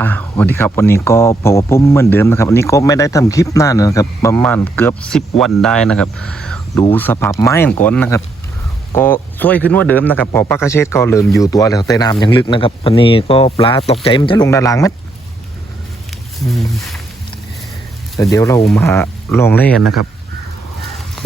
อะสวัสดีครับวันนี้ก็พบกับผมเหมือนเดิมนะครับวันนี้ก็ไม่ได้ทำคลิปนานนะครับ ประมาณเกือบสิบวันได้นะครับ ดูสภาพไม้ก่อนนะครับ ก็สวยขึ้นว่าเดิมนะครับพอปลากระเชษก็เริ่มอยู่ตัวแล้วแต่น้ำยังลึกนะครับวันนี้ก็ปลาตกใจมันจะลงด้านล่างไหมแต่เดี๋ยวเรามาลองเล่นนะครับ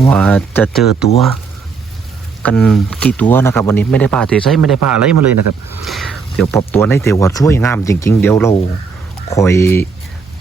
ว่าจะเจอตัวกันกี่ตัวนะครับ วันนี้ไม่ได้พาเตะไซไม่ได้พาอะไรมาเลยนะครับ เดี๋ยวปรับตัวในเตียวว่าช่วยงามจริง ๆ เดี๋ยวเราคอย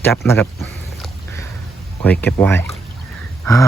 จับนะครับคอยเก็บไว้อ่า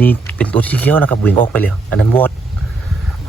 นี่เป็นตัวที่เขียวนะครับวิ่งออกไปแล้วอันนั้นวอด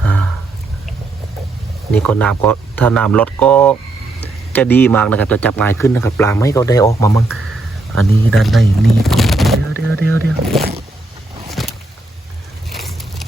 อ่า นี่ก็น้ำก็ถ้าน้ำลดก็จะดีมากนะครับ จะจับง่ายขึ้นนะครับปลาไม่ก็ได้ออกมามั่งอันนี้ด้านในนี่เดี๋ยวเดี๋ยวเดี๋ยวเดี๋ยว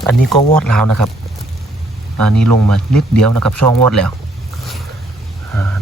อันนี้ก็วอดแล้วนะครับ อันนี้ลงมานิดเดียวนะครับช่องวอดแล้ว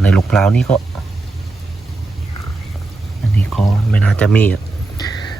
ในลูกพร้าวนี่ก็ อันนี้ก็ไม่น่าจะมี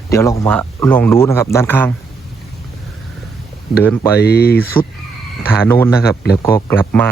เดี๋ยวเรามาลองดูนะครับ ด้านข้าง เดินไปสุดฐานโน้นนะครับ แล้วก็กลับมา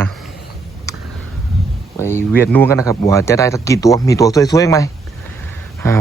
ไปเวียนนู่นกันนะครับ ว่าจะได้สักกี่ตัวมีตัวสวยๆไหม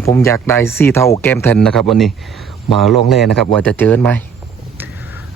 ผมอยากได้สี่เท่าแก้มแทนนะครับ วันนี้มาลองแล่นะครับ ว่าจะเจอไหม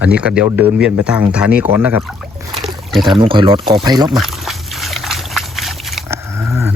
อันนี้ก็เดี๋ยวเดินเวียนไปทางฐานนี้ก่อนนะครับเดี๋ยวทางนู้นคอยรถกอไผ่รถมา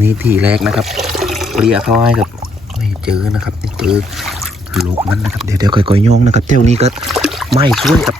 นี่ทีแรกนะครับเรียเขาให้ครับไม่เจอนะครับไม่เจอลูกมันนะครับเดี๋ยวเดี๋ยวค่อยๆโยงนะครับเที่ยวนี้ก็ไม่ช่วยครับ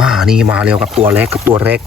อ่านี่มาเร็วครับตัวแรกกับตัวแรก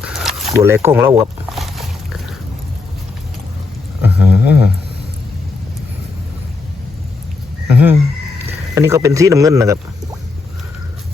ตัวแรกของเราครับอือหืออือหืออันนี้ก็เป็นสีน้ำเงินนะครับ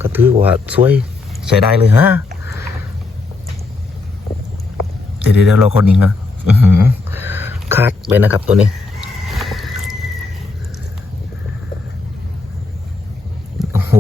ก็ถือว่าสวยใช้ได้เลยฮะ เดี๋ยวเดี๋ยวเราคนยิงนะอื้อหือคาดไปนะครับตัวนี้โอ้โห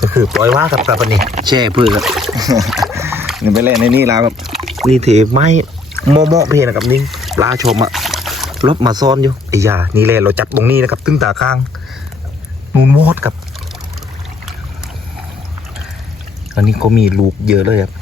ก็คือปล่อยว่ากับกับอันนี้แช่พืชครับนี่ไปเล่นในนี่แล้วครับนี่ถือไม้โมโมเพนะครับนี่ปลาชมอะรถมาซ่อนอยู่ไอ้ยานี่แหละเราจัดตรงนี้นะครับตึ้งตาข้างนูนวอดครับอันนี้ก็มีลูกเยอะเลยครับ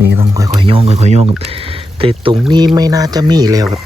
นี่ต้องค่อยๆย่องค่อยๆย่องครับแต่ตรงนี้ไม่น่าจะมีแล้วครับ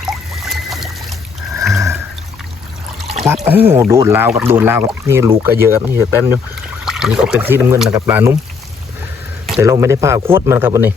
วับโอ้โหโดนลาวกับโดนลาวกับนี่ลูกก็เยอะครับนี่เต้นอยู่อันนี้ก็เป็นสีน้ำเงินนะครับปลานุ่มแต่เราไม่ได้ผ่าโคตรมันครับวันนี้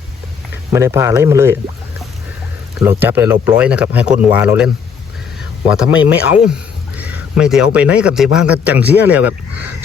ไม่ได้ผ่าอะไรมาเลย เราจับเลยเราปล่อยนะครับ ให้คนวาเราเล่นว่าทำไมไม่เอา ไม่เดี๋ยวไปไหนกับเสียบ้างก็จังเสียแล้วครับ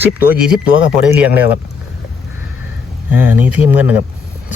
สิบตัวยี่สิบตัวก็พอได้เลี้ยงแล้วครับอ่านี่ทีมเงินนะครับ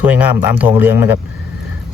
สวยงามตามทองเรืองนะครับ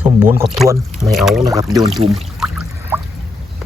สมบูรณ์ครบถ้วนไม่เอานะครับ โยนทุม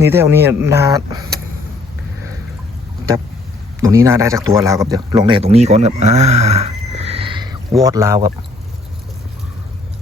นี่แถวนี้นาจับตรงนี้น่าได้จากตัวลาวครับเดี๋ยวลองแหล่ตรงนี้ก่อนครับอ่าวอดลาวครับ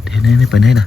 เดี๋ยวนี่ไปไหนนะ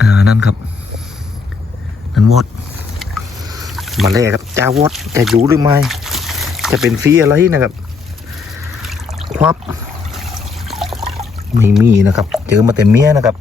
อ่านั่นครับนั่นวอดมาแล่ครับจ้าวอดจะอยู่หรือไม่จะเป็นฟีอะไรนะครับ ครับ ไม่มีนะครับ เจอมาแต่เมียนะครับ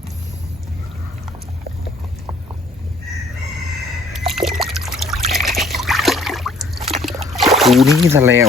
กูนี่ซะแล้ว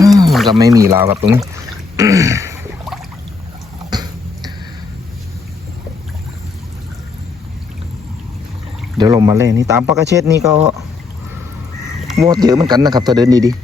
อืมก็ไม่มีราวกับตรงนี้เดี๋ยวลงมาเล่นนี่ตามปากกระเช็ดนี่ก็วอดเยอะเหมือนกันนะครับถ้าเดินดีๆ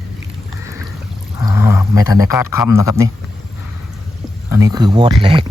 อ่า ไม่ทันได้คาดคำนะครับนี่ อันนี้คือวอดแหลก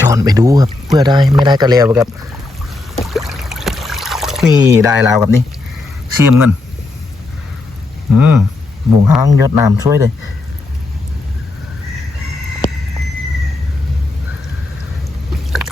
ช้อนไปดูครับ เพื่อได้ไม่ได้ก็แล้วครับ นี่ได้แล้วครับนี่เสียมเงิน อืมหมูห้างยอดน้ำช่วยเลย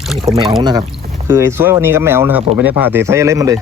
นี่ผมไม่เอานะครับ คือไอ้สวยวันนี้ก็ไม่เอานะครับ ผมไม่ได้พาเตะไซอะไรมันเลย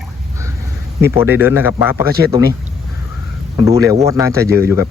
นี่ปวดได้เดินนะครับปลาปลากระเชษตรงนี้ ดูแล้ววอดน่าจะเยอะอยู่ครับ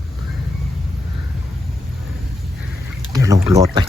เดี๋ยวเราโหลดไป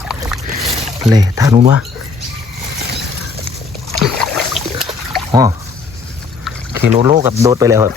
เลยทางนู้นวะอ๋อเคโลโลกับโดดไปแล้วครับ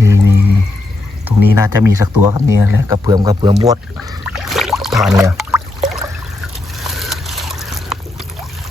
นี่ตรงนี้น่าจะมีสักตัวครับเนี่ยแหละกระเพื่อมกระเพื่อมวดผ่านเนี่ย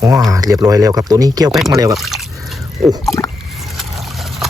ว้าเรียบร้อยแล้วครับตัวนี้เกี่ยวแป๊กมาแล้วครับโอ้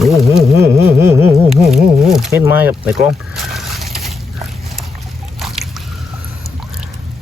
โอ้โหโอ้โหโอ้โหโอ้โหโอ้โหเห็นไหมครับในกล้อง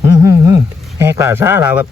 อืมอืมอืมแหกลาซาเราครับ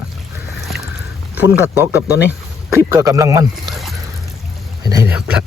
พุ่นกระตกกับตัวนี้ คลิปก็กำลังมันไม่ได้เดี๋ยวปลัด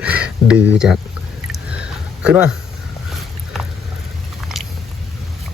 ดื้อจัดขึ้นมา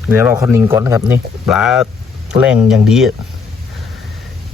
เดี๋ยวเราคนนิงก่อนนะครับนี่ปลาแรงอย่างดีอะ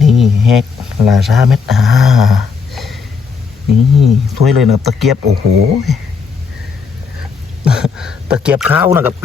นี่แหกลาซาเม็ดอ่า นี่ถ้วยเลยนะครับตะเกียบโอ้โหตะเกียบข้าวนะครับ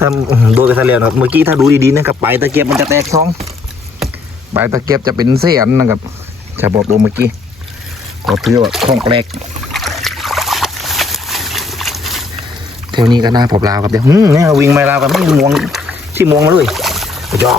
ทำอื้อหือโดยกระทะแล้วนะครับเมื่อกี้ถ้าดูดีๆนะครับปลายตะเกียบมันจะแตกท้องปลายตะเกียบจะเป็นเสียนนะครับฉบับตัวเมื่อกี้ก็ถือว่าของแปลกเท่านี้ก็น่าพบลาวครับเดี๋ยวอืมเนี่ยวิ่งไม่ลาวกับไม่มวงที่มวงมาเลยย่อ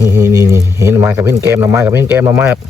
นี่นี่นี่เห็นไม้กับเห็นแกมละไม้กับเห็นแกมละไม้ครับ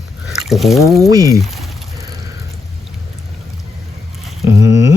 โอ้โหยอื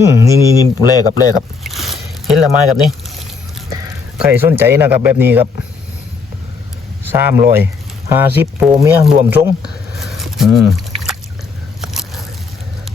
มนี่นี่นี่แลกับแลกับ เห็นละไม้กับนี่ใครสนใจนะครับแบบนี้ครับสามร้อยห้าสิบโปรเมียรวมทรงอืม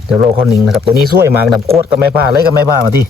เดี๋ยวรอข้อนึ่งนะครับ ตัวนี้สวยมากดับโคตรก็ไม่พลาดเลยก็ไม่พลาดมาที่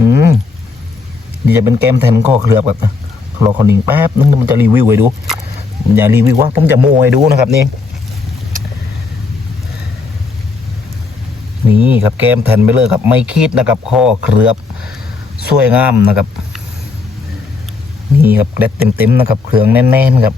อืมนี่จะเป็นแกมแทนข้อเคลือบแบบ รอคนหนึ่งแป๊บนึงมันจะรีวิวไว้ดูอย่ารีวิวว่าผมจะโมให้ดูนะครับนี่นี่ครับแก้มแทนไปเลยครับ ไม่คิดนะครับข้อเคลือบสวยงามนะครับ นี่ครับเด็ดเต็มๆนะครับ เครื่องแน่นๆครับ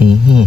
นี่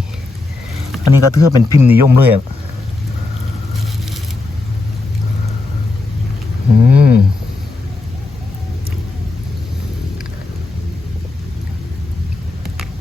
อันนี้ก็ถือเป็นพิมพ์นิยมเลยอะอืม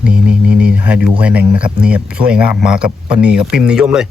นี่นี่นี่นี่ให้ดูให้แน่งนะครับนี่ครับสวยงามมากับปนีกับปิมนิยมเลย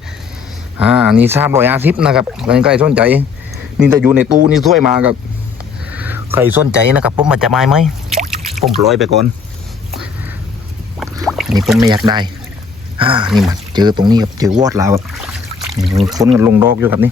อ่า นี่สามร้อยอาสิบนะครับใครสนใจ นี่จะอยู่ในตู้นี่สวยมากับใครสนใจนะครับผมมาจะม่ไหมผมปล่อยไปก่อนนี่ผมไม่อยากได้อ่านี่มันเจอตรงนี้ครับเจอวอดลาวครับฝนกันลงดอกอยู่ครับนี่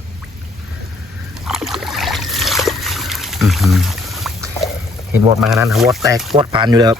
เห็นวอดมาขนาดนั้นวอดแตกวอดผ่านอยู่เลยครับ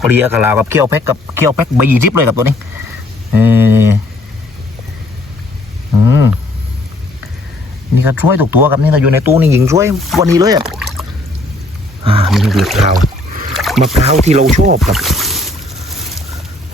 เปรียกับลาวกับเคี่ยวแพ็กกับเคี่ยวแพ็กใบยี่สิบเลยกับตัวนี้เอออืมนี่ครับช่วยถูกตัวครับนี่เราอยู่ในตู้นี่หญิงช่วยวันนี้เลยอะอ่านี่คือมะพร้าวมะพร้าวที่เราชอบครับ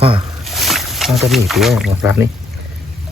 อ่าต้องจะมีตัวมะพร้าวนี่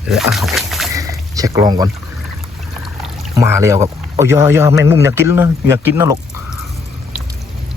เอออ้าวเช็คกลองก่อน มาแล้วครับโอ้ยอยาอยาแมงมุมอยากกินนะอยากกินนะหรอก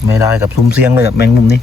ไม่ได้กับซุ่มเสียงเลยกับแมงมุมนี้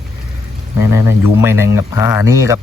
นี่นี่นี่อยู่ไม่แน่งกับอ่านี่ครับ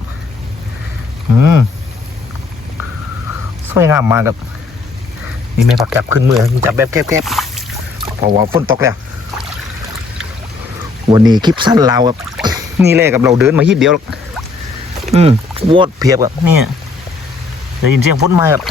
อืมสวยงามมากครับ นี่ไม่ผักแก็บขึ้นมือจับแบบแคบๆเพราะว่าฝนตกแล้ว วันนี้คลิปสั้นเราครับ นี่แรกกับเราเดินมาฮิดเดียว อืมวอดเพียบครับนี่ได้ยินเสียงฝนมาครับ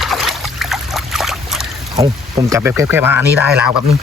เอาผมจับแบบแคบๆอ่านี่ได้แล้วครับนี่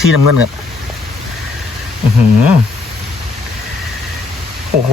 สีน้ำเงินครับ อือหือ โอ้โห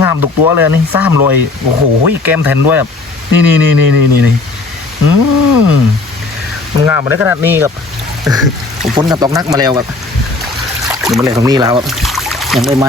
งามทุกตัวเลยนี่ซ้ำรอยโอ้โหแกมแทนด้วยครับนี่นี่นี่นี่นี่นี่นี่อืมมันงามมาได้ขนาดนี้ครับผมพ้นกับตอกนักมาแล้วครับเดี๋ยวมาเลยตรงนี้แล้วครับยังไม่ไหม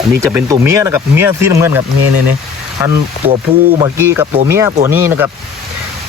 อันนี้จะเป็นตัวเมียนะครับเมียสีน้ำเงินครับนี่นี่นี่อันตัวผู้เมื่อกี้กับตัวเมียตัวนี้นะครับ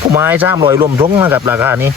ผู้ไม้ซ้ำรอยรวมทงนะครับราคานี้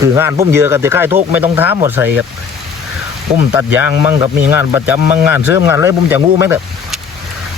คืองานผมเยอะกับที่ค่ายทุกไม่ต้องท้ามหมดใส่ครับ ผมตัดยางมั่งกับมีงานประจำมั่งงานเสริมงานอะไรผมจะงูไหมแบบ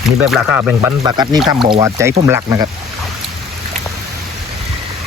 นี่แบบราคาแบ่งปันประกัดนี่ทำบอกว่าใจผมหลักนะครับ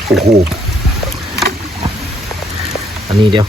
โอ้โหอันนี้เดียว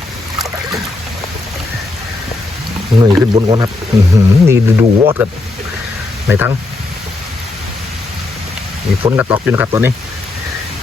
เงยขึ้นบนก่อนครับอื้อหือนี่ดูวอดกันในทั้งมีฝนกระตอกอยู่นะครับตอนนี้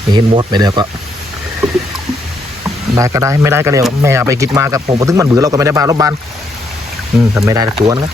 นี่เห็นวอดไปแล้วก็ ได้ก็ได้ไม่ได้ก็เร็วไม่ไปกินมากับผมถึงมันเบื่อเราก็ไม่ได้บ้านรบบานอืมทำไม่ได้ตัวนะ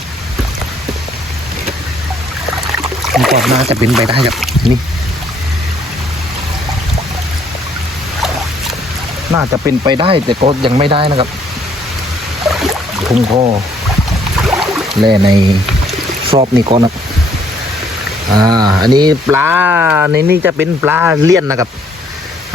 ผมกรอบน่าจะเป็นไปได้ครับนี่น่าจะเป็นไปได้แต่ก็ยังไม่ได้นะครับผมก็แล่ในซอบนี่ก่อนนะอ่า อันนี้ปลาในนี้จะเป็นปลาเลี่ยนนะครับ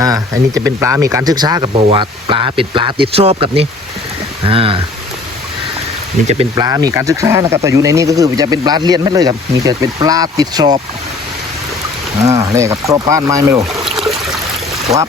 อ่า อันนี้จะเป็นปลา มีการศึกษากับประวัติปลาเป็นปลาติดชอบกับนี่อ่า นี่จะเป็นปลา มีการศึกษานะครับ แต่อยู่ในนี้ก็คือจะเป็นปลาเลี้ยนไม่เลยครับ นี่จะเป็นปลาติดสอบ อ่าเล่กับสอบป้านไม้ไม่รู้วับ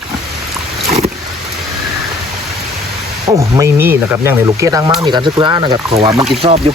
โอ้ไม่มีนะครับย่างในลูกเกียร์ทางมามีการศึกษานะครับเพราะว่ามันติดสอบอยู่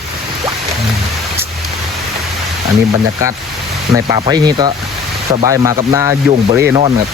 อันนี้บรรยากาศในป่าไผ่นี่ก็สบายมากับหน้าโยงเบรนอนครับ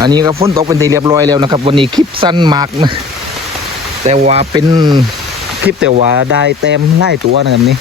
อันนี้ก็ฝนตกเป็นที่เรียบร้อยแล้วนะครับ วันนี้คลิปสั้นมากนะแต่ว่าเป็นคลิปแต่ว่าได้เต็มไล่ตัวนะครับนี่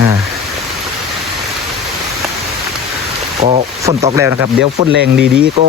อ่าก็ฝนตกแล้วนะครับ เดี๋ยวฝนแรงดีๆ ก็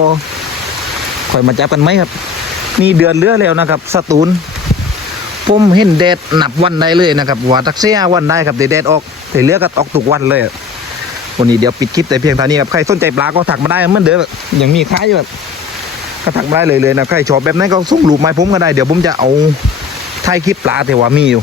ค่อยมาจับกันไหมครับ นี่เดือนเลือแล้วนะครับสตูลผมเห็นแดดหนับวันได้เลยนะครับว่าตักเสียวันได้ครับเดี๋ยวแดดออกเดี๋ยวเลือกก็ออกทุกวันเลย วันนี้เดี๋ยวปิดคลิปแต่เพียงเท่านี้ครับใครสนใจปลาก็ถักมาได้เหมือนเดิมอะยังมีขายอยู่แบบก็ถักมาได้เลยเลยนะใครชอบแบบนั้นก็ส่งรูปมาผมก็ได้เดี๋ยวผมจะเอาถ่ายคลิปปลาแต่ว่ามีอยู่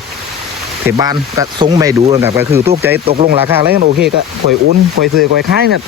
เทบ้านก็ส่งไปดูนะครับก็คือทุกใจตกลงราคาอะไรกันโอเคก็ค่อยอุ่นค่อยซื้อค่อยขายนะ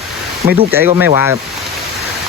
ไม่ทุกใจก็ไม่ว่า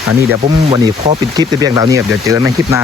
อันนี้เดี๋ยวผมวันนี้ขอปิดคลิปแต่เพียงเท่านี้ครับเดี๋ยวเจอกันในคลิปหน้า